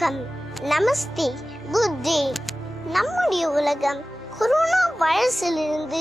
வணக்கம் நமஸ்தே குட் நம்முடைய உலகம் கொரோனா வைரஸிலிருந்து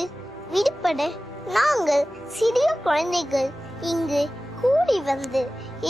விடுபட நாங்கள் சிறிய குழந்தைகள் இங்கு கூடி வந்து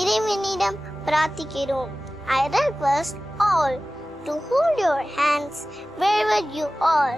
இறைவனிடம் பிரார்த்திக்கிறோம் I request all to hold your hands wherever you are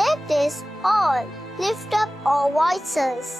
let us all lift up our voices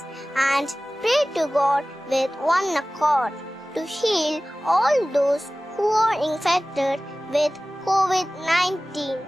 and pray to God with one accord to heal all those who are infected with COVID 19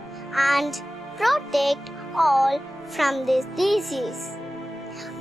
and protect all from this disease.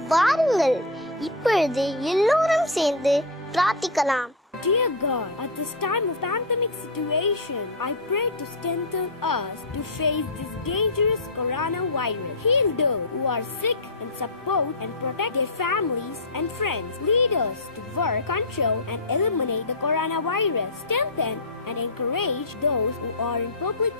வாருங்கள் இப்பொழுது எல்லோரும் சேர்ந்து பிரார்த்திக்கலாம் Dear God, at this time of pandemic situation, I pray to strengthen us to face this dangerous coronavirus. Heal those who are sick and support and protect their families and friends. Lead us to work, control, and eliminate the coronavirus. Strengthen and encourage those who are in public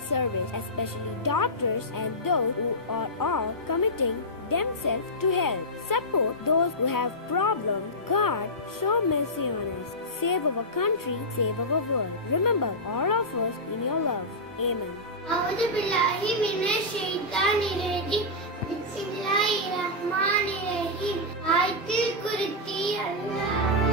service, especially doctors and those who are all committing themselves to help. Support those who have problems. God, show mercy on us save our country, save our world. Remember all of us in your love. Amen.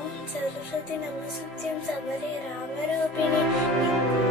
Om Sarasvati Namah Sutyam Samare Rama Rupini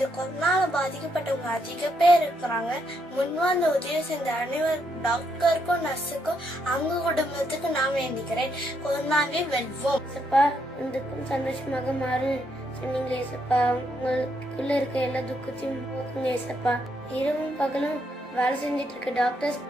இந்த கொரோனால பாதிக்கப்பட்டவங்க அதிக பேர் இருக்கிறாங்க. முன் வந்து உதவி செஞ்ச அனைவர் டாக்டருக்கும் நர்ஸுக்கும் அவங்க குடும்பத்துக்கு நான் வேண்டிக்கிறேன். கொரோனாவை வெல்வோம். சப்பா இதுக்கும் சந்தோஷமாக மாறு. சொன்னீங்களே சப்பா உங்களுக்குள்ள இருக்க எல்லா துக்கத்தையும் போக்குங்க சப்பா இரவும் பகலும் வேலை செஞ்சுட்டு இருக்க டாக்டர்ஸ்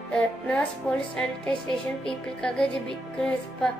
நர்ஸ் போலீஸ் சானிடைசேஷன் பீப்புளுக்காக ஜிபிக்கணும் சப்பா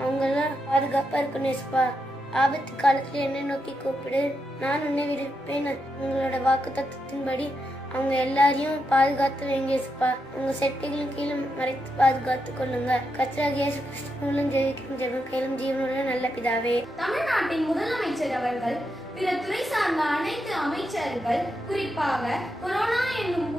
அவங்கெல்லாம் பாதுகாப்பாக இருக்கணும் சப்பா ஆபத்து காலத்துல என்னை நோக்கி கூப்பிடு. நான் உன்னை விடுப்பேன். உங்களோட வாக்கு தத்துவத்தின்படி அவங்க எல்லாரையும் பாதுகாத்து வைங்க சப்பா உங்க செட்டைகளும் கீழே மறைத்து பாதுகாத்து கொள்ளுங்க. கச்சராக இயேசு கிருஷ்ணனும் ஜெயிக்கும் ஜெபம் கையிலும் ஜீவனுள்ள நல்ல பிதாவே. தமிழ்நாட்டின் முதலமைச்சர் அவர்கள் பிற துறை சார்ந்த அனைத்து அமைச்சர்கள் குறிப்பாக கொரோனா என்னும்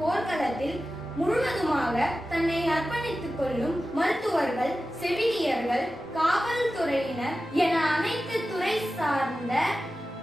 போர்க்களத்தில் முழுவதுமாக தன்னை அர்ப்பணித்துக் கொள்ளும் மருத்துவர்கள் செவிலியர்கள் காவல்துறையினர் என அனைத்து துறை சார்ந்த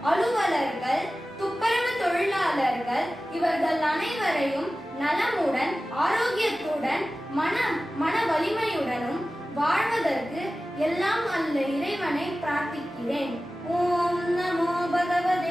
அலுவலர்கள் துப்புரவு தொழிலாளர்கள் இவர்கள் அனைவரையும் நலமுடன் ஆரோக்கியத்துடன் மன மன வலிமையுடனும் வாழ்வதற்கு எல்லாம் அல்ல இறைவனை பிரார்த்திக்கிறேன். ஓம் நமோ பகவதே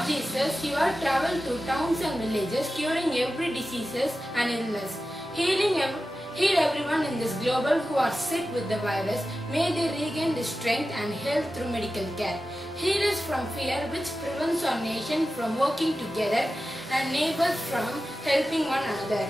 of Jesus, you are traveled to towns and villages, curing every diseases and illness, healing every Heal everyone in this global who are sick with the virus. May they regain their strength and health through medical care. Heal us from fear which prevents our nation from working together and neighbors from helping one another.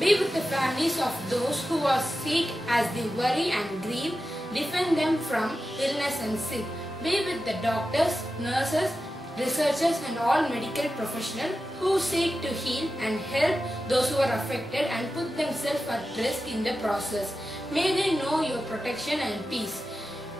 Be with the families of those who are sick as they worry and grieve. Defend them from illness and sick. Be with the doctors, nurses, researchers and all medical professionals who seek to heal and help those who are affected and put themselves at risk in the process. May they know your protection and peace.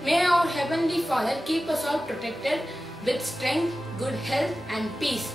May our Heavenly Father keep us all protected with strength, good health and peace.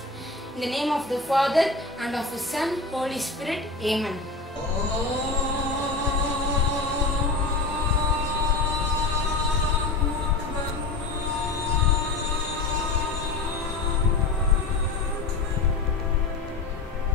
In the name of the Father and of His Son, Holy Spirit. Amen.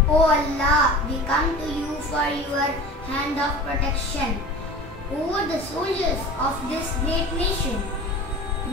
O Allah, we come to you for your hand of protection over the soldiers of this great nation.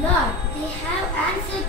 Lord, they have answered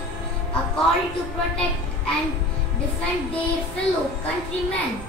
a call to protect and defend their fellow countrymen.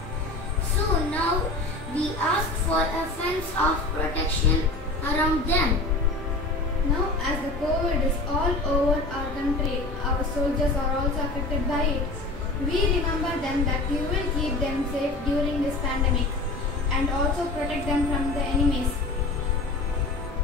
So now we ask for a fence of protection around them. Now, as the COVID is all over our country, our soldiers are also affected by it. We remember them that you will keep them safe during this pandemic and also protect them from the enemies.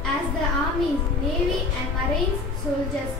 As the army, navy, and marines soldiers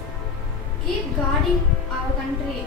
keep guarding our country,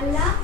Allah,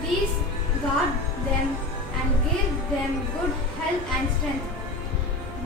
please guard them and give them good health and strength.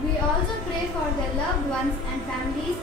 We also pray for their loved ones and families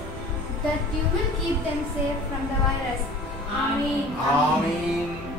that you will keep them safe from the virus. Amen.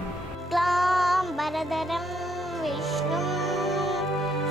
क्लां शुक्लाम्बरधरं विष्णुं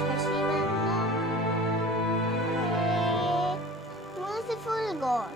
शशिवर्णं Merciful God,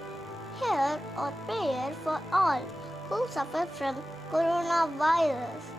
hear our prayer for all who suffer from coronavirus.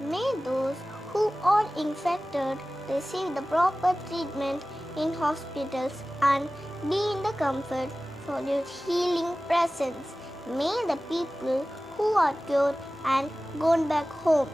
May those who are infected receive the proper treatment in hospitals and be in the comfort for your healing presence. May the people who are cured and gone back home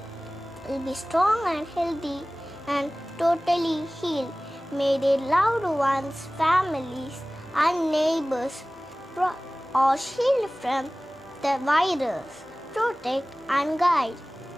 will be strong and healthy and totally healed. May their loved ones, families, and neighbors pro- are shielded from the virus. Protect and guide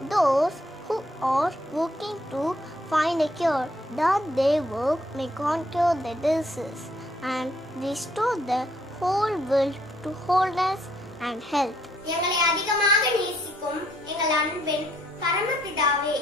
those who are working to find a cure that their work may conquer the disease and restore the whole world to wholeness and health. எங்களை அதிகமாக நேசிக்கும் எங்கள் அன்பின் பரமபிதாவே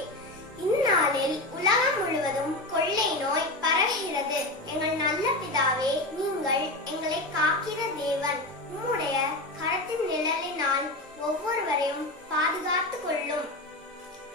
இந்நாளில் உலகம் முழுவதும் கொள்ளை நோய் பரவுகிறது. எங்கள் நல்ல பிதாவே நீங்கள் எங்களை காக்கிற தேவன். உம்முடைய கரத்தின் நிழலினால் ஒவ்வொருவரையும் பாதுகாத்துக் கொள்ளும்.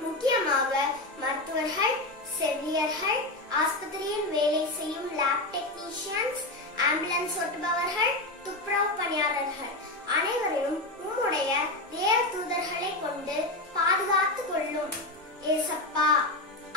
முக்கியமாக மருத்துவர்கள் செவிலியர்கள் ஆஸ்பத்திரியில் வேலை செய்யும் லேப் டெக்னீஷியன்ஸ் ஆம்புலன்ஸ் ஓட்டுபவர்கள் துப்புரவு பணியாளர்கள் அனைவரையும் உம்முடைய தேவ தூதர்களை கொண்டு பாதுகாத்துக் கொள்ளும். ஏசப்பா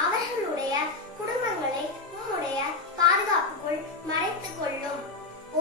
அவர்களுடைய குடும்பங்களை உம்முடைய பாதுகாப்புக்குள் மறைத்துக் கொள்ளும்.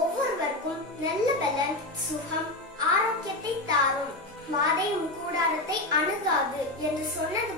ஒவ்வொருவருக்கும் நல்ல பலன் சுகம் ஆரோக்கியத்தை தாரும். வாதையும் கூடாரத்தை அணுகாது என்று சொன்னது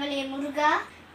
கடவுளே முருகா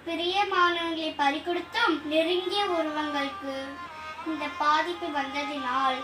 பிரியமானவர்களை பறிகொடுத்தும் நெருங்கிய உருவங்களுக்கு இந்த பாதிப்பு வந்ததினால்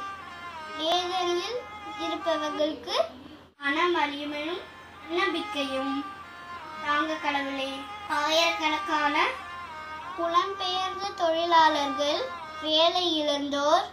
ஏதனில் இருப்பவர்களுக்கு மனம் அறியுமெனும் நம்பிக்கையும் தாங்க கடவுளே. ஆயிரக்கணக்கான புலம்பெயர்ந்த தொழிலாளர்கள் வேலை இழந்தோர்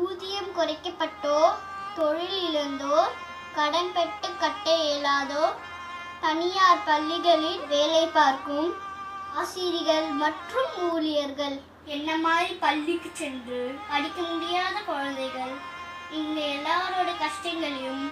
ஊதியம் குறைக்கப்பட்டோர் தொழில் இழந்தோர் கடன் பெற்று கட்ட இயலாதோர் தனியார் பள்ளிகளில் வேலை பார்க்கும் ஆசிரியர்கள் மற்றும் ஊழியர்கள். என்ன மாதிரி பள்ளிக்கு சென்று படிக்க முடியாத குழந்தைகள்? இந்த எல்லாரோட கஷ்டங்களையும்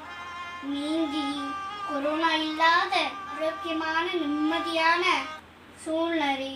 நீங்கி கொரோனா இல்லாத ஆரோக்கியமான நிம்மதியான சூழ்நிலை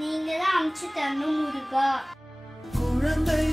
நீங்க தான் அமைச்சு தரணும் முருகா. குழந்தை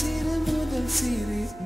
Siri, more than Siri.